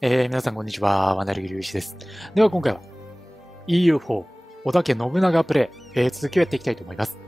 えー、皆さんこんにちは、ワナリギリウシです。では今回は EU4 小田家信長プレイ、えー、続きをやっていきたいと思います。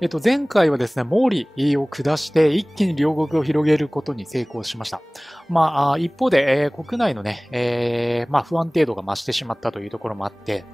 えっ、と、前回はですね、毛利を下して一気に両国を広げることに成功しました。まあ、一方で、えー、国内のね、えー、まあ不安程度が増してしまったというところもあって、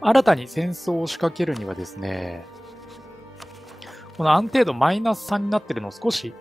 新たに戦争を仕掛けるにはですね、この安定度マイナス3になってるのを少し、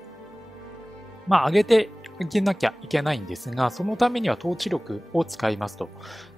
まあ上げてけなきゃいけないんですが、そのためには統治力を使いますと。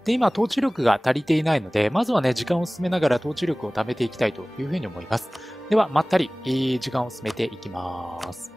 で、今、統治力が足りていないので、まずはね、時間を進めながら統治力を貯めていきたいというふうに思います。では、まったり、時間を進めていきます。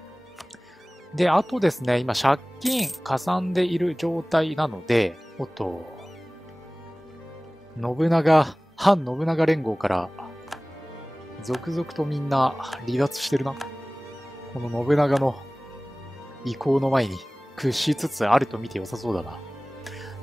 で、あとですね、今、借金かさんでいる状態なので、おっと、信長、反信長連合から、続々とみんな離脱してるな。この信長の移行の前に屈しつつあると見て良さそうだな。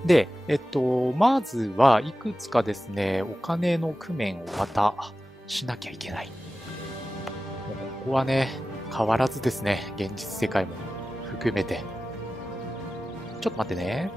で、えっと、まずはいくつかですね、お金の工面をまたしなきゃいけない。ここはね、変わらずですね、現実世界も含めて。ちょっと待ってね。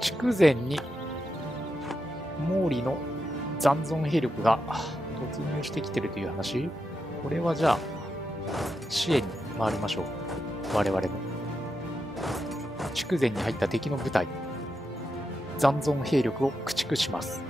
筑前に毛利の残存兵力が突入してきてるという話？これはじゃあ、支援に回りましょう。我々も。筑前に入った敵の部隊、残存兵力を駆逐します。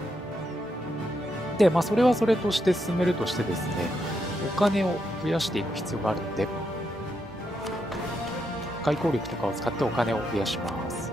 で、まあ、それはそれとして進めるとしてですね、お金を増やしていく必要があるので、外交力とかを使ってお金を増やします。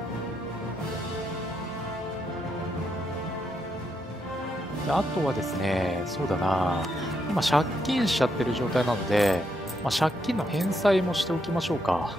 であとはですね、そうだな、今借金しちゃってる状態なので、まあ、借金の返済もしておきましょうか。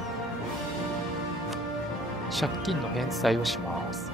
借金の返済をします。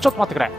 ちょっと待ってくれ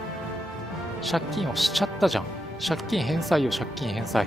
借金をしちゃったじゃん。借金返済よ、借金返済。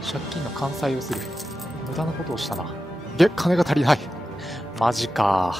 借金の完済をする。無駄なことをしたな。で、金が足りない。マジか。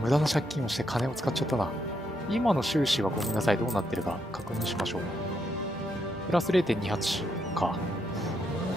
無駄な借金をして金を使っちゃったな。今の収支はごめんなさい。どうなってるか確認しましょう。プラス0.28か。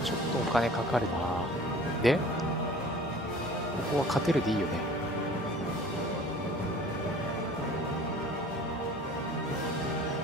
ちょっとお金かかるなで、ここは勝てるでいいよね。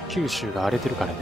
九州が荒れてるからね。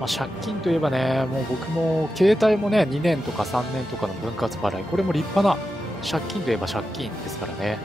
まあ、借金といえばね、もう僕も携帯もね、2年とか3年とかの分割払い、これも立派な借金といえば借金ですからね。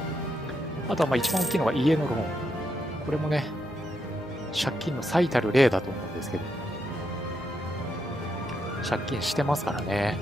あとはまあ一番大きいのが家のローン。これもね、借金の最たる例だと思うんですけど。借金してますからね。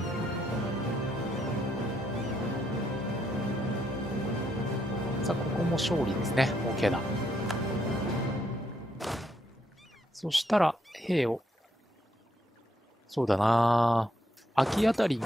さあ、ここも勝利ですね。OK だ。そしたら、兵を、そうだな秋あたりに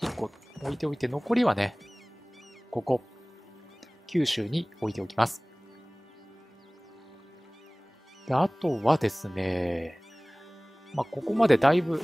1個置いておいて、残りはね、ここ、九州に置いておきます。であとはですね、まあ、ここまでだいぶ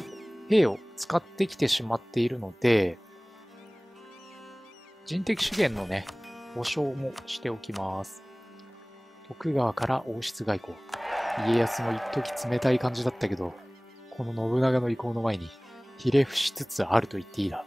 兵を使ってきてしまっているので、人的資源のね、保証もしておきます。徳川から王室外交。家康も一時冷たい感じだったけど、この信長の意向の前に、ひれ伏しつつあると言っていいだ。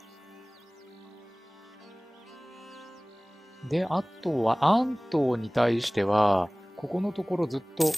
で、あとは、安東に対しては、ここのところずっと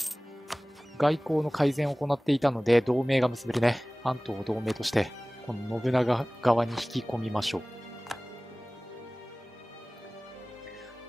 外交の改善を行っていたので、同盟が結べるね。関東を同盟として、この信長側に引き込みましょう。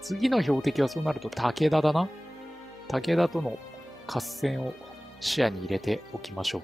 次の標的はそうなると武田だな。武田との合戦を視野に入れておきましょう。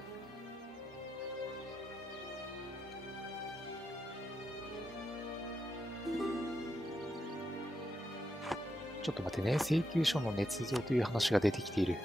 ちょっと待ってね。請求書の捏造という話が出てきている。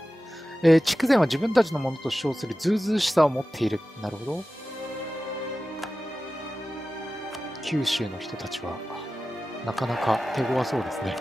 えー、筑前は自分たちのものと主張するずうずうしさを持っている。なるほど。九州の人たちは、なかなか手強そうですね。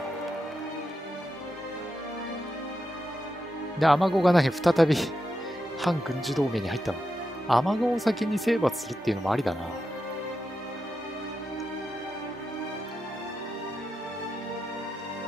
で、アマゴが何再び反軍事同盟に入ったのアマゴを先に征伐するっていうのもありだな。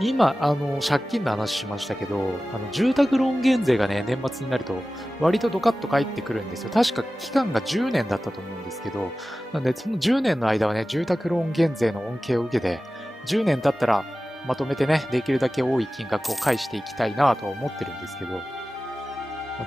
今、あの、借金の話しましたけど、あの、住宅ローン減税がね、年末になると、割とドカッと返ってくるんですよ。確か期間が10年だったと思うんですけど、なんで、その10年の間はね、住宅ローン減税の恩恵を受けて、10年経ったら、まとめてね、できるだけ多い金額を返していきたいなとは思ってるんですけど、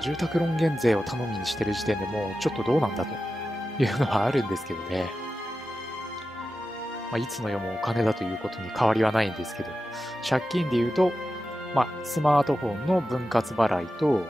住宅ローン減税を頼みにしてる時点でもうちょっとどうなんだというのはあるんですけどね。まあ、いつの世もお金だということに変わりはないんですけど、借金で言うと、まあ、スマートフォンの分割払いと、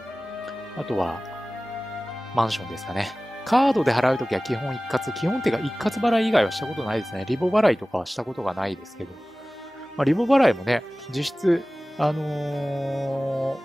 あとは、マンションですかね。カードで払うときは基本一括、基本っていうか一括払い以外はしたことないですね。リボ払いとかはしたことがないですけど。まあ、リボ払いもね、実質、あのー、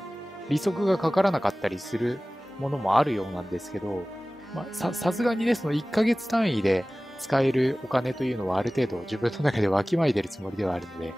利息がかからなかったりするものもあるようなんですけど、まあ、さ、さすがにね、その1ヶ月単位で使えるお金というのはある程度自分の中でわきまいてるつもりではあるので、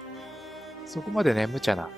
そこまでね、無茶な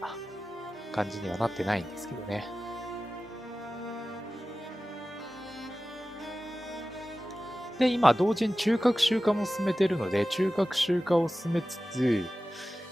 感じにはなってないんですけどね。で、今、同時に中核集化も進めてるので、中核集化を進めつつ、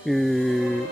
うー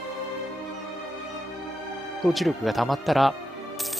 統治力が溜まったら、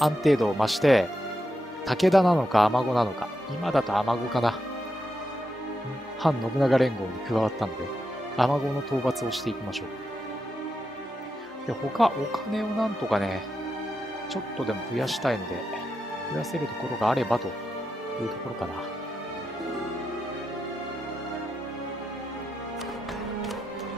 安定度を増して、武田なのか天子なのか。今だと天子かな。反信長連合に加わったので、天子の討伐をしていきましょう。で、他、お金をなんとかね、ちょっとでも増やしたいので、増やせるところがあればというところかな。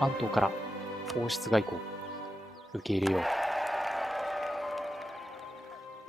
安東から王室外交、受け入れよう。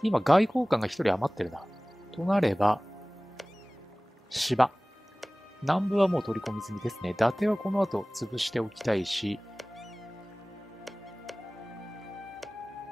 今、外交官が一人余ってるな。となれば、芝。南部はもう取り込み済みですね。伊達はこの後潰しておきたいし、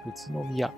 宇都宮、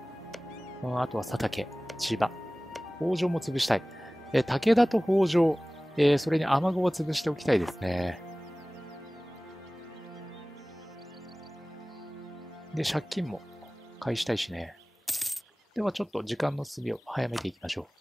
うん、あとは佐竹、千葉。北条も潰したい。え武田と北条、えー、それに雨子は潰しておきたいですね。で、借金も返したいしね。ではちょっと時間の進みを早めていきましょう。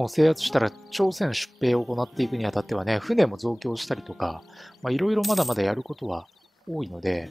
本を制圧したら朝鮮出兵を行っていくにあたってはね、船も増強したりとか、いろいろまだまだやることは多いので、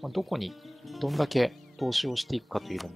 まあ、どこにどんだけ投資をしていくかというのも、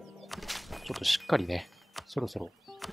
ちょっとしっかりね、そろそろ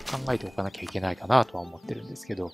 考えておかなきゃいけないかなとは思ってるんですけど、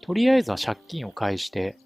とりあえずは借金を返して、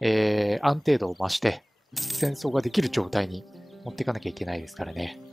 えー、安定度を増して、戦争ができる状態に持っていかなきゃいけないですからね。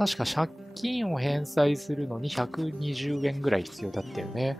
確か借金を返済するのに120円ぐらい必要だったよね。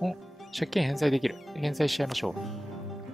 お、借金返済できる。返済しちゃいましょう。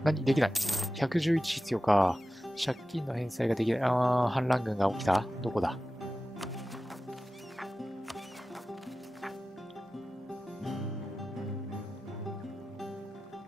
何？できない。111必要か。借金の返済ができない。あー、反乱軍が起きたどこだ？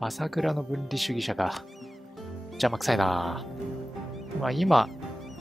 朝倉の分離主義者が邪魔くさいなまあ今、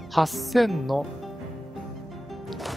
8000の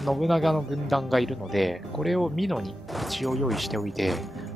信長の軍団がいるので、これを美濃に一応用意しておいて、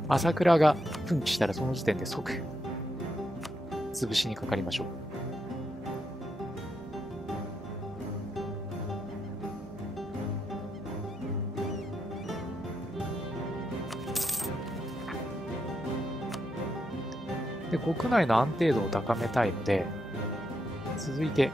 朝倉が奮起したらその時点で即、潰しにかかりましょう。で、国内の安定度を高めたいので、続いて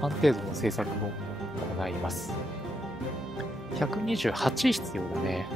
安定度の政策を行います。128必要だね。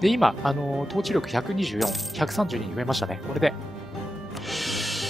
で、今、あのー、統治力124、130に増えましたね。これで、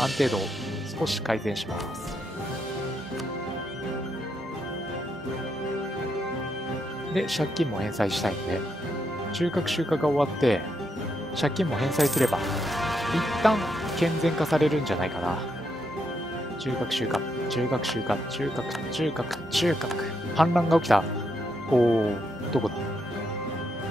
安定度を少し改善します。で、借金も返済したいので、中核集荷が終わって、借金も返済すれば、一旦健全化されるんじゃないかな。中核集荷。中学習か、中学、中学、中学。反乱が起きた。おー、どこ？だ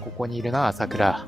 ここにいるな、桜。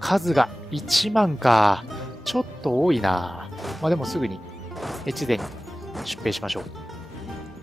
数が1万か。ちょっと多いな。まあでもすぐに越前に出兵しましょう。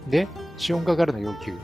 で、資本家からの要求。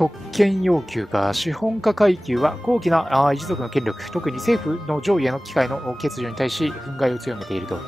特権要求か、資本家階級は高貴な一族の権力、特に政府の上位への機会の欠如に対し憤慨を強めていると。は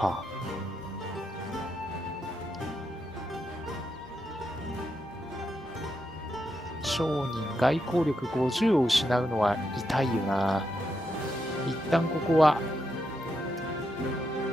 あ商人、外交力50を失うのは痛いよな。一旦ここは、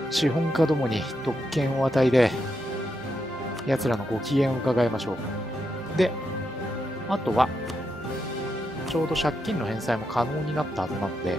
資本家どもに特権を与えて、奴らのご機嫌を伺いましょう。で、あとは、ちょうど借金の返済も可能になった後なので、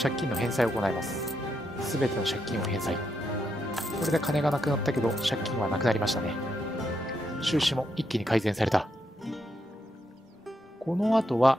借金の返済を行います。すべての借金を返済。これで金がなくなったけど、借金はなくなりましたね。収支も一気に改善された。この後は、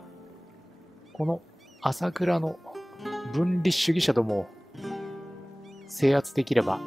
この朝倉の分離主義者どもを制圧できれば、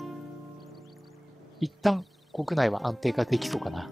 一旦国内は安定化できそうかな。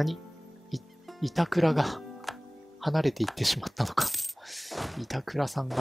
何？い、板倉が離れていってしまったのか。板倉さんが、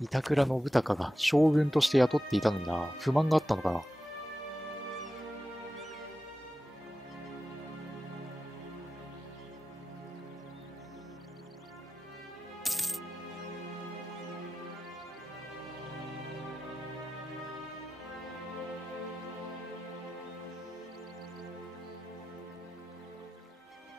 板倉信孝が将軍として雇っていたのにな、不満があったのかな。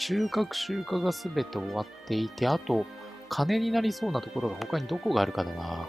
収穫収穫が全て終わっていて、あと、金になりそうなところが他にどこがあるかだな。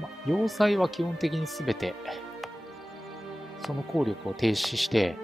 ま、要塞は基本的に全て、その効力を停止して、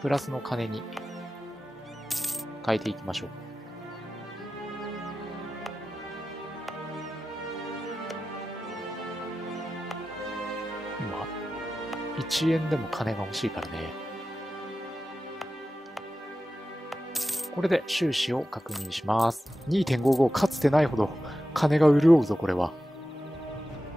プラスの金に変えていきましょう。今、1円でも金が欲しいからね。これで収支を確認します。2.55かつてないほど金が潤うぞ、これは。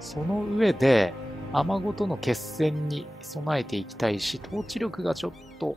その上で、アマゴとの決戦に備えていきたいし、統治力がちょっと、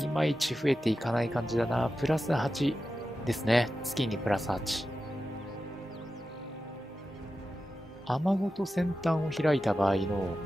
いまいち増えていかない感じだな。プラス8ですね。月にプラス8。アマゴと先端を開いた場合の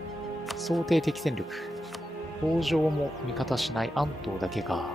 想定的戦力。北条も味方しない安藤だけか。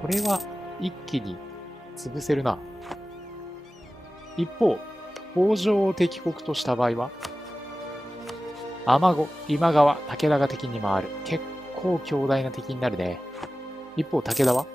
これは一気に潰せるな。一方、北条を敵国とした場合は、天子、今川、武田が敵に回る。結構強大な敵になるね。一方、武田は？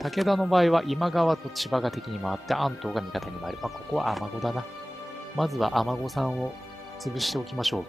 武田の場合は今川と千葉が敵に回って安藤が味方に回る。まあ、ここは天子だな。まずは天子さんを潰しておきましょう。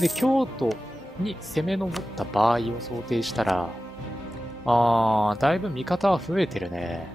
で、京都に攻め上った場合を想定したら、あー、だいぶ味方は増えてるね。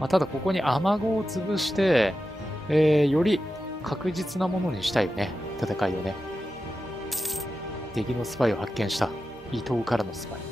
まあ、ただここに雨子を潰して、えー、より確実なものにしたいよね。戦いをね。敵のスパイを発見した。伊藤からのスパイ。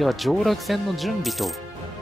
では上洛戦の準備と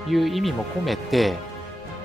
いう意味も込めて、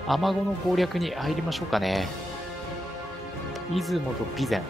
雨子の攻略に入りましょうかね。出雲と備前。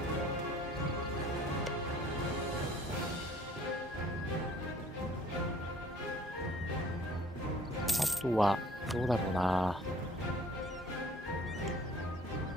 あとは、どうだろうな。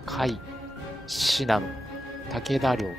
甲斐、信濃、武田領、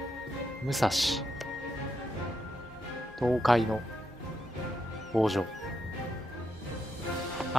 武蔵、東海の北条。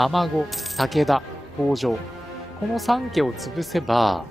天子、武田、北条。この3家を潰せば、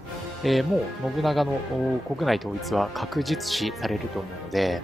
えー、もう信長の国内統一は確実視されると思うので、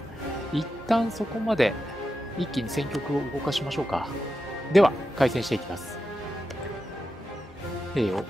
一旦そこまで一気に戦局を動かしましょうか。では、開戦していきます。兵を、有馬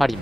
まで。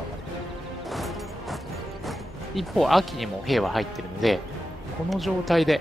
一方、秋にも兵は入ってるので、この状態で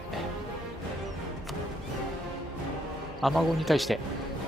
アマゴに対して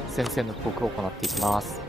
先生の布告を行っていきます。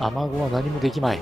アマゴは何もできまい。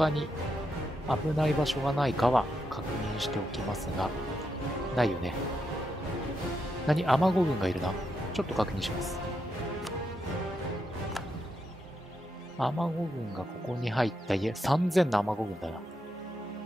他に危ない場所がないかは確認しておきますが、ないよね。何？アマゴ軍がいるな。ちょっと確認します。アマゴ軍がここに入った家、3000のアマゴ軍だな。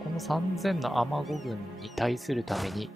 この3000のアマゴ軍に対するために、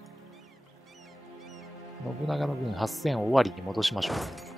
信長の軍8000を終わりに戻しましょう。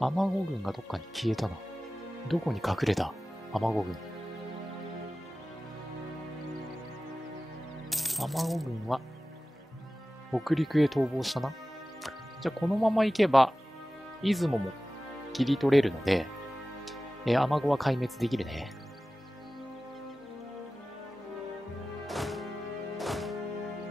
アマゴ軍がどっかに消えたな。どこに隠れた？アマゴ軍。アマゴ軍は、北陸へ逃亡したな。じゃあこのまま行けば、出雲も切り取れるので、えー、アマゴは壊滅できるね。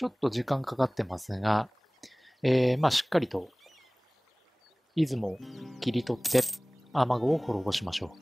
ちょっと時間かかってますが、えー、まあしっかりと出雲を切り取って雨具を滅ぼしましょ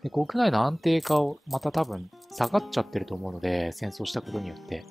う。で国内の安定化をまた多分下がっちゃってると思うので、戦争したことによって。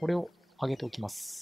これを上げておきます。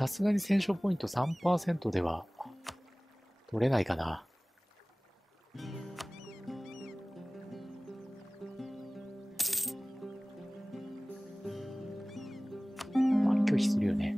さすがに戦勝ポイント3%では取れないかな。まあ、拒否するよね。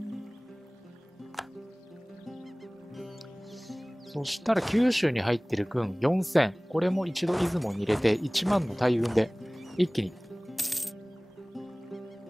そしたら九州に入ってる軍4000。これも一度出雲に入れて1万の大軍で一気に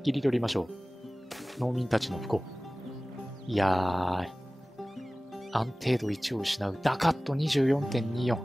切り取りましょう。農民たちの不幸。いやー、安定度1を失う。ダカット24.24。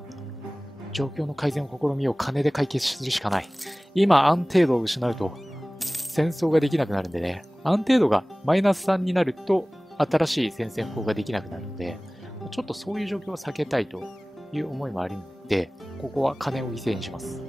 状況の改善を試みよう。金で解決するしかない。今、安定度を失うと、戦争ができなくなるんでね。安定度がマイナス3になると、新しい戦布告ができなくなるので、ちょっとそういう状況を避けたいという思いもあるので、ここは金を犠牲にします。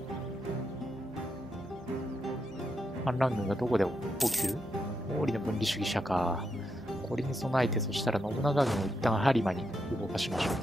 反乱軍がどこで放棄する？毛利の分離主義者か。これに備えて、そしたら信長軍を一旦播磨に動かしましょう。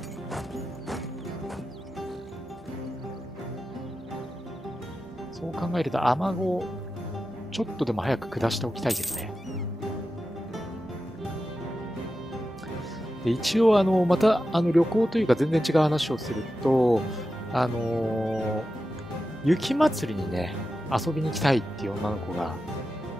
そう考えると、アマゴをちょっとでも早く下しておきたいですね。で一応、あの、また、あの、旅行というか全然違う話をすると、あのー、雪祭りにね、遊びに行きたいっていう女の子が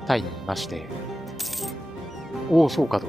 タイにいまして、おお、そうかと。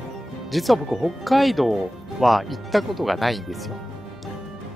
実は僕、北海道は行ったことがないんですよ。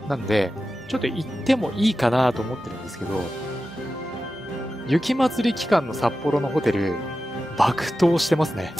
なんで、ちょっと行ってもいいかなと思ってるんですけど、雪祭り期間の札幌のホテル、爆投してますね。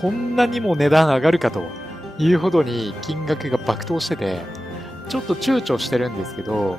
こんなにも値段上がるかというほどに金額が爆投してて、ちょっと躊躇してるんですけど、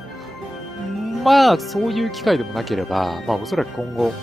まあ、そういう機会でもなければ、まあ、おそらく今後、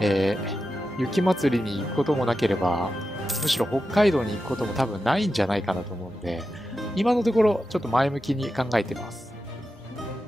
えー、雪祭りに行くこともなければ、むしろ北海道に行くことも多分ないんじゃないかなと思うので、今のところちょっと前向きに考えてます。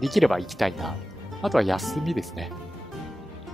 できれば行きたいな。あとは休みですね。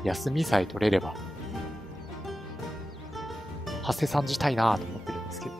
休みさえ取れれば、発生さんじたいなと思ってるんですけど。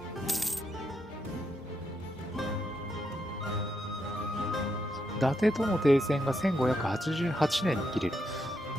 伊達との停戦が1588年に切れる。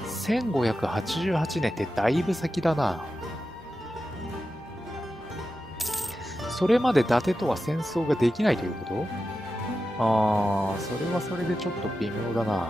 1588年ってだいぶ先だな。それまで伊達とは戦争ができないということ？ああ、それはそれでちょっと微妙だな。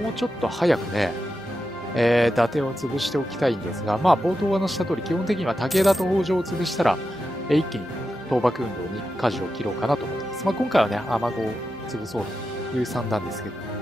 もうちょっと早くね、えー、伊達を潰しておきたいんですが、まあ冒頭話した通り、基本的には武田と北条を潰したら、えー、一気に倒幕運動に舵を切ろうかなと思ってます。まあ今回はね、アマゴを潰そうという算段ですけど。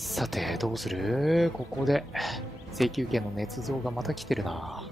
さて、どうする？ここで、請求権の捏造がまた来てるな。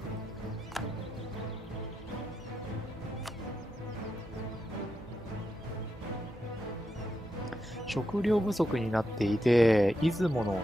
食料不足になっていて、出雲の、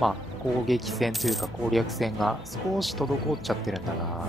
まあ、攻撃戦というか攻略戦が少し滞っちゃってるんだな。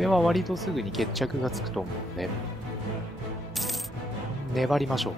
れは割とすぐに決着がつくと思うんで、粘りましょう。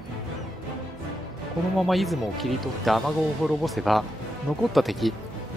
このまま出雲を切り取って雨子を滅ぼせば、残った敵、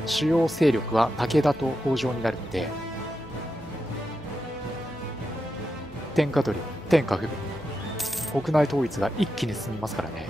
主要勢力は武田と北条になるんで、天下取り、天下不武、国内統一が一気に進みますからね。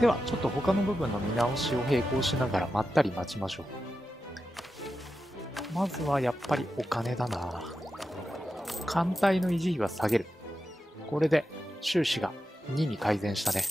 では、ちょっと他の部分の見直しを並行しながらまったり待ちましょう。まずはやっぱりお金だな。艦隊の維持費は下げる。これで収支が2に改善したね。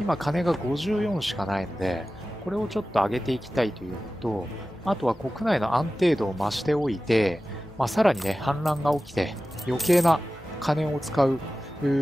今金が54しかないので、これをちょっと上げていきたいというのと、あとは国内の安定度を増しておいて、まあ、さらにね、反乱が起きて余計な金を使う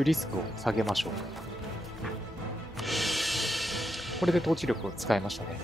リスクを下げましょう。これで統治力を使いましたね。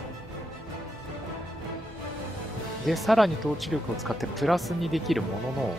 で、さらに統治力を使ってプラスにできるものの、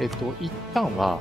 えっと、一旦は、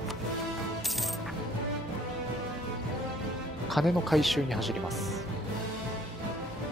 金の回収に走ります。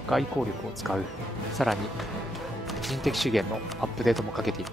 外交力を使う。さらに、人的資源のアップデートもかけていく。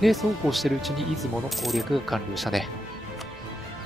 で、そうこうしてるうちに出雲の攻略が完了したね。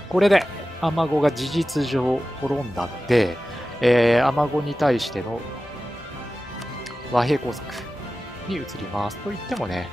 これで、アマゴが事実上滅んだんで、えー、アマゴに対しての和平工作に移ります。と言ってもね、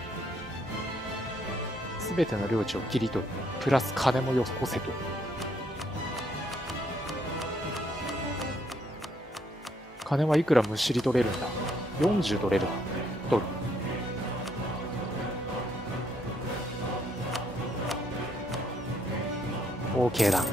すべての領地を切り取る。プラス金もよこせと。金はいくらむしり取れるんだ ?40 取れる。取だ。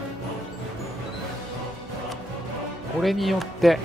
これによって、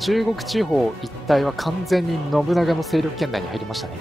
中国地方一帯は完全に信長の勢力圏内に入りましたね。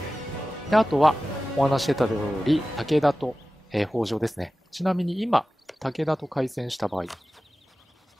で、あとは、お話してた通り、武田と、えー、北条ですね。ちなみに今、武田と開戦した場合、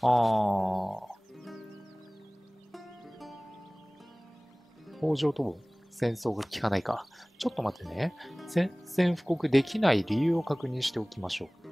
あー、北条とも戦争が効かないか。ちょっと待ってね。宣戦布告できない理由を確認しておきましょう。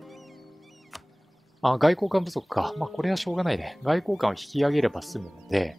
あ、外交官不足か。まあ、これはしょうがないね。外交官を引き上げれば済むので、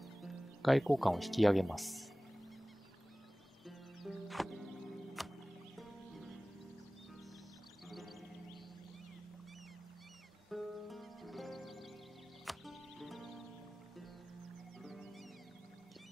外交官を引き上げます。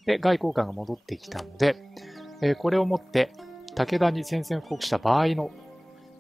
で、外交官が戻ってきたので、えー、これをもって、武田に宣戦布告した場合の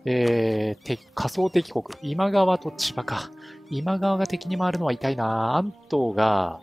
えー、仮想敵国、今川と千葉か。今川が敵に回るのは痛いな。安藤が、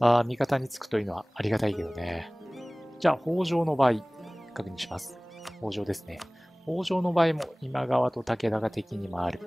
あ味方につくというのはありがたいけどね。じゃあ、北条の場合、確認します。北条ですね。北条の場合も今川と武田が敵に回る。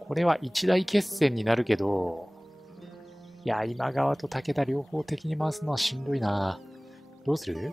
これは一大決戦になるけど、いや、今川と武田両方敵に回すのはしんどいな。どうする？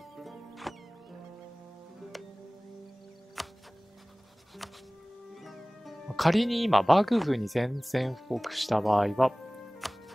仮に今、幕府に宣戦布告した場合は、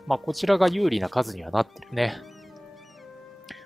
まあ、こちらが有利な数にはなってるね。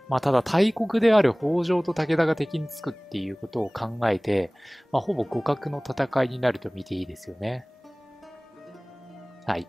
まあ、ただ大国である北条と武田が敵につくっていうことを考えて、まあ、ほぼ互角の戦いになると見ていいですよね。はい。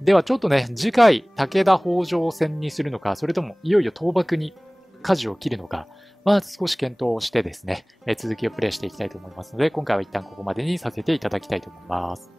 ではちょっとね、次回、武田北条戦にするのか、それともいよいよ倒幕に舵を切るのか、まあ少し検討してですね、え続きをプレイしていきたいと思いますので、今回は一旦ここまでにさせていただきたいと思います。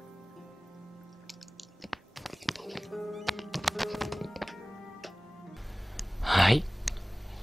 はい。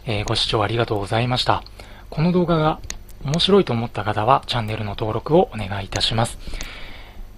えー、ご視聴ありがとうございました。この動画が面白いと思った方はチャンネルの登録をお願いいたします。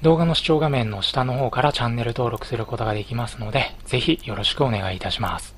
動画の視聴画面の下の方からチャンネル登録することができますので、ぜひよろしくお願いいたします。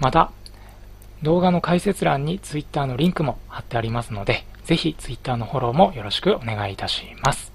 また、動画の解説欄に Twitter のリンクも貼ってありますので、ぜひ Twitter のフォローもよろしくお願いいたします。